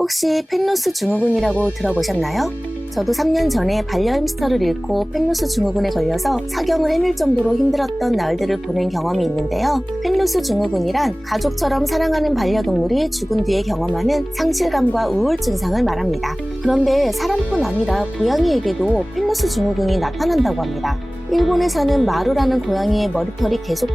혹시 펜로스 증후군이라고 들어보셨나요? 저도 3년 전에 반려 햄스터를 잃고 펜로스 증후군에 걸려서 사경을 해낼 정도로 힘들었던 나흘들을 보낸 경험이 있는데요. 펜로스 증후군이란 가족처럼 사랑하는 반려동물이 죽은 뒤에 경험하는 상실감과 우울 증 상을 말합니다. 그런데 사람뿐 아니라 고양이에게도 펜로스 증후군이 나타난다고 합니다. 일본에 사는 마루라는 고양이의 머리털이 계속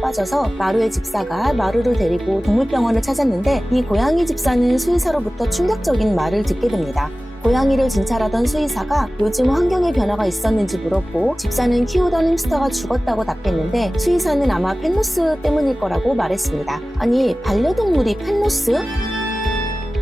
빠져서 마루의 집사가 마루를 데리고 동물병원을 찾았는데 이 고양이 집사는 수의사로부터 충격적인 말을 듣게 됩니다. 고양이를 진찰하던 수의사가 요즘 환경의 변화가 있었는지 물었고 집사는 키우던 햄스터가 죽었다고 답했는데 수의사는 아마 펜로스 때문일 거라고 말했습니다. 아니 반려동물이 펜로스?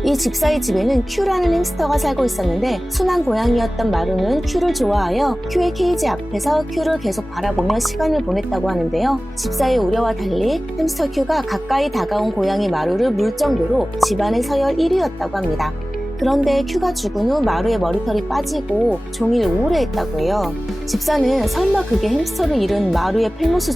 이 집사의 집에는 큐라는 햄스터가 살고 있었는데 순한 고양이였던 마루는 큐를 좋아하여 큐의 케이지 앞에서 큐를 계속 바라보며 시간을 보냈다고 하는데요. 집사의 우려와 달리 햄스터 큐가 가까이 다가온 고양이 마루를 물 정도로 집안의 서열 1위였다고 합니다. 그런데 큐가 죽은 후 마루의 머리털이 빠지고 종일 우울해했다고 해요. 집사는 설마 그게 햄스터를 잃은 마루의 펠모스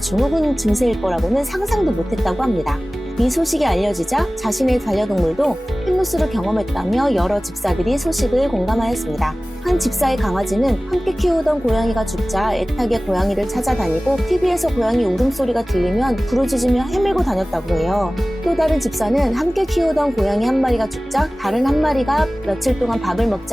증후군 증세일 거라고는 상상도 못했다고 합니다. 이 소식이 알려지자 자신의 반려동물도 펜루스를 경험했다며 여러 집사들이 소식을 공감하였습니다. 한 집사의 강아지는 함께 키우던 고양이가 죽자 애타게 고양이를 찾아다니고 TV에서 고양이 울음소리가 들리면 부르짖으며 헤매고 다녔다고 해요. 또 다른 집사는 함께 키우던 고양이 한 마리가 죽자 다른 한 마리가 며칠 동안 밥을 먹지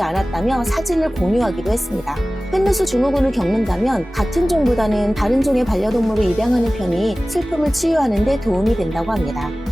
않았다며 사진을 공유하기도 했습니다. 펜루스 증후군을 겪는다면 같은 종보다는 다른 종의 반려동물을 입양하는 편이 슬픔을 치유하는 데 도움이 된다고 합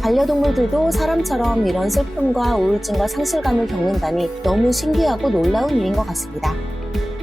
반려동물들도 사람처럼 이런 슬픔과 우울증과 상실감을 겪는다니 너무 신기하고 놀라운 일인 것 같습니다.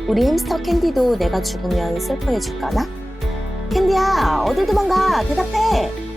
우리 햄스터 캔디도 내가 죽으면 슬퍼해 줄까나? 캔디야, 어딜 도망가? 대답해!